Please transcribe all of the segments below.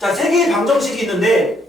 자, 세 개의 방정식이 있는데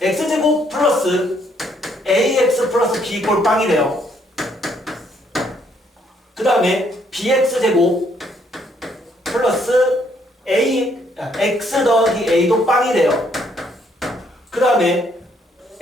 x제곱 플러스 ax 플러스 b 이꼴 빵이래요. 그 다음에 bx제곱 플러스 a, 아, x 더하기 a도 빵이래요. 그 다음에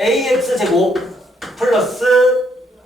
ax제곱 플러스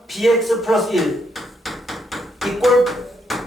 bx 플러스 1 이꼴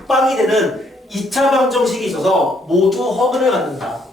빵이 되는 2차 방정식이 있어서 모두 허근을 갖는다.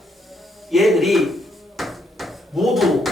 얘들이 모두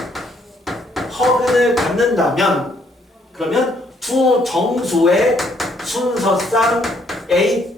허근을 갖는다면 그러면 두 정수의 순서상 A,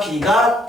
B가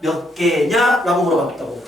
몇 개냐 라고 물어봤다고.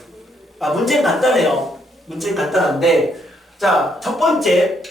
아 문제는 간단해요. 문제는 간단한데 자 첫 번째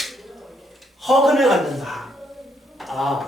허근을 갖는다. 아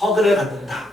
허근을 갖는다.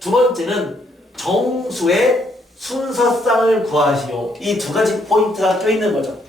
두 번째는 정수의 순서상을 구하시오. 이 두 가지 포인트가 껴있는 거죠.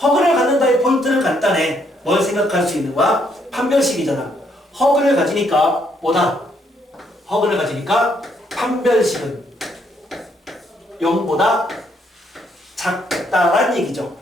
허근을 갖는다의 포인트는 간단해. 뭘 생각할 수 있는 거야? 판별식이잖아. 허근을 가지니까 뭐다? 허근을 가지니까 판별식은 0보다 작다란 얘기죠.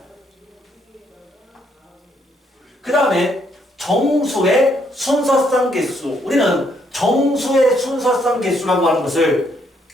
그 다음에 정수의 순서상 개수. 우리는 정수의 순서상 개수라고 하는 것을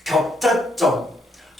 격자점,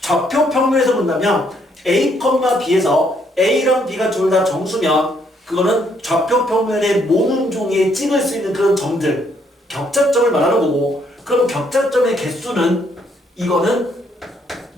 좌표 평면에서 본다면 A, B에서 A랑 B가 둘 다 정수면 그거는 좌표 평면의 모든 종이에 찍을 수 있는 그런 점들, 격자점을 말하는 거고 그럼 격자점의 개수는 이거는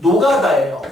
노가다예요.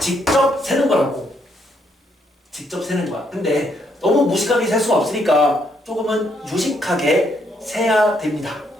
직접 세는 거라고. 직접 세는 거야. 근데 너무 무식하게 셀 수가 없으니까 조금은 유식하게 세야 됩니다.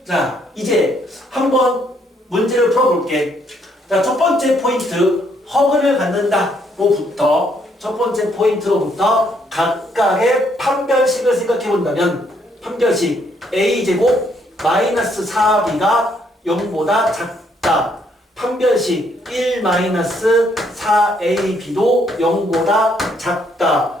자, 이제 한번 문제를 풀어볼게. 자, 첫 번째 포인트, 허근을 갖는다로부터, 첫 번째 포인트로부터 각각의 판별식을 생각해 본다면, 판별식 a제곱 마이너스 4b가 0보다 작다. 판별식 1 마이너스 4ab도 0보다 작다.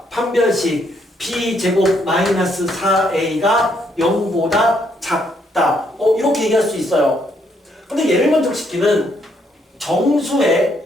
판별식 b제곱 마이너스 4a가 0보다 작다. 어, 이렇게 얘기할 수 있어요. 근데 얘를 만족시키는 정수의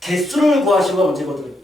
개수를 구하시고가 문제거든.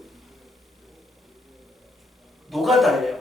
노가다예요.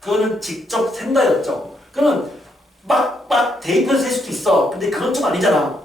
그거는 직접 센다였죠. 그러면 막막 대입해서 셀 수도 있어. 근데 그건 좀 아니잖아.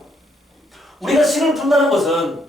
우리가 식을 푼다는 것은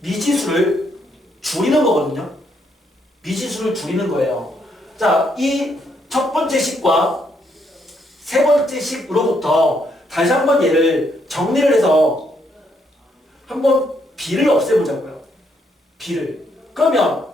미지수를 줄이는 거거든요. 미지수를 줄이는 거예요. 자, 이 첫 번째 식과 세 번째 식으로부터 다시 한번 얘를 정리를 해서 한번 b를 없애보자고요. b를. 그러면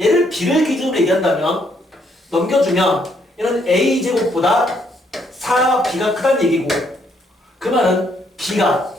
얘를 b를 기준으로 얘기한다면 넘겨주면 얘는 a제곱보다 4b가 크다는 얘기고 그 말은 b가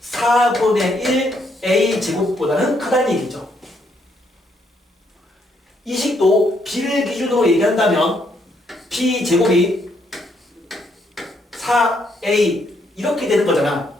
4분의 1 a제곱보다는 크다는 얘기죠. 이 식도 b를 기준으로 얘기한다면 b제곱이 4a 이렇게 되는 거잖아.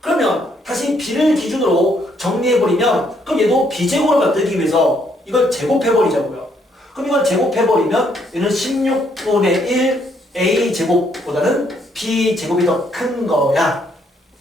그러면 다시 b를 기준으로 정리해버리면 그럼 얘도 b제곱을 만들기 위해서 이걸 제곱해버리자고요. 그럼 이걸 제곱해버리면 얘는 16분의 1 a제곱보다는 b제곱이 더 큰 거야.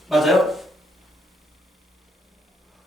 맞아요?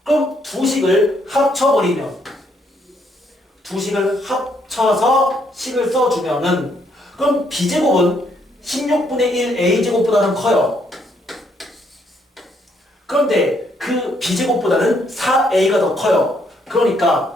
그럼 두 식을 합쳐버리면 두 식을 합쳐서 식을 써주면은 그럼 b제곱은 16분의 1 a제곱보다는 커요. 그런데 그 b제곱보다는 4a가 더 커요. 그러니까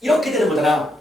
이렇게 되는 거잖아.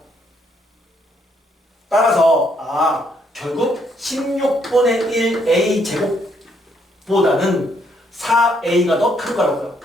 따라서 아 결국 16분의 1 a제곱보다는 4a가 더 큰 거라고요.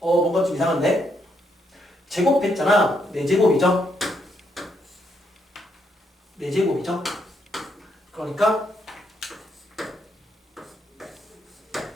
어 뭔가 좀 이상한데? 제곱했잖아. 4제곱이죠? 4제곱이죠? 그러니까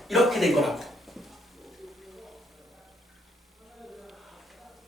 이렇게 된 거라고.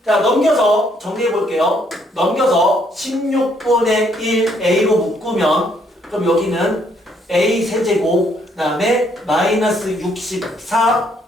자, 넘겨서 정리해 볼게요. 넘겨서 16분의 1 a로 묶으면 그럼 여기는 a 세제곱 그 다음에 마이너스 64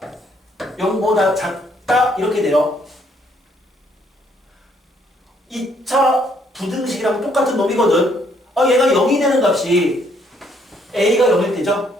0보다 작다 이렇게 돼요. 2차 부등식이랑 똑같은 놈이거든. 아, 얘가 0이 되는 값이 a가 0일 때죠.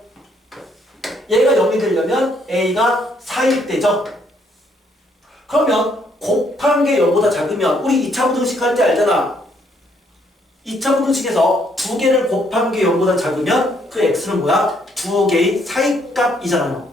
얘가 0이 되려면 a가 4일 때죠. 그러면 곱한 게 0보다 작으면 우리 2차 부등식 할 때 알잖아. 2차 부등식에서 두 개를 곱한 게 0보다 작으면 그 x는 뭐야? 두 개의 사이값이잖아요.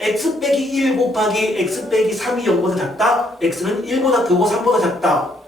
x 빼기 1 곱하기 x 빼기 3이 0보다 작다? x는 1보다 크고 3보다 작다.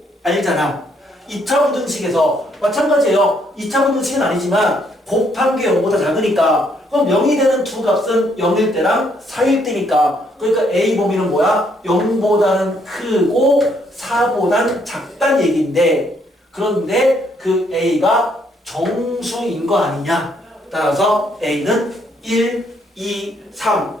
알잖아. 2차 부등식에서 마찬가지예요. 2차 부등식은 아니지만 곱한 게 0보다 작으니까 그럼 0이 되는 두 값은 0일 때랑 4일 때니까 그러니까 A 범위는 뭐야? 0보다는 크고 4보다는 작다는 얘기인데 그런데 그 A가 정수인 거 아니냐? 따라서 A는 1, 2, 3,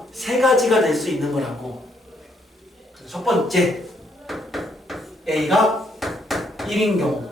세 가지가 될 수 있는 거라고. 첫 번째, A가 1인 경우.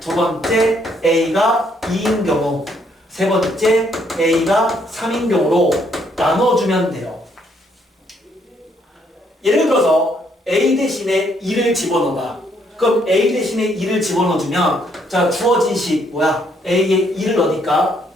두 번째, A가 2인 경우. 세 번째, A가 3인 경우로 나눠주면 돼요. 예를 들어서 A 대신에 2를 집어넣어봐. 그럼 A 대신에 2를 집어넣어주면 자 주어진 식 뭐야? A에 2를 넣으니까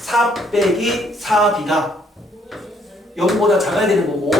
4 빼기 4B가 0보다 작아야 되는 거고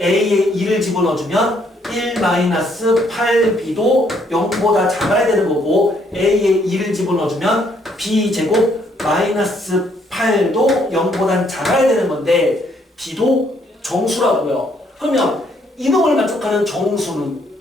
A에 2를 집어넣어주면 1 마이너스 8B도 0보다 작아야 되는 거고 A에 2를 집어넣어주면 B제곱 마이너스 8도 0보다 작아야 되는 건데 B도 정수라고요. 그러면 이놈을 만족하는 정수는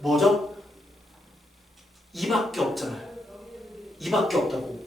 뭐죠? 이밖에 없잖아요. 이밖에 없다고.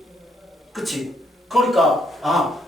그치? 그러니까 아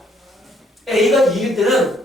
A가 2일 때는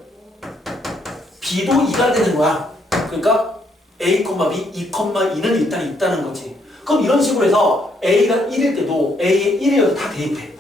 B도 2가 되는 거야. 그러니까 A, B, 2, 2는 일단 있다는 거지. 그럼 이런 식으로 해서 A가 1일 때도 A에 1이어도 다 대입해.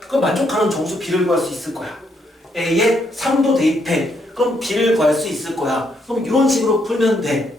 그럼 만족하는 정수 B를 구할 수 있을 거야. A에 3도 대입해. 그럼 B를 구할 수 있을 거야. 그럼 이런 식으로 풀면 돼.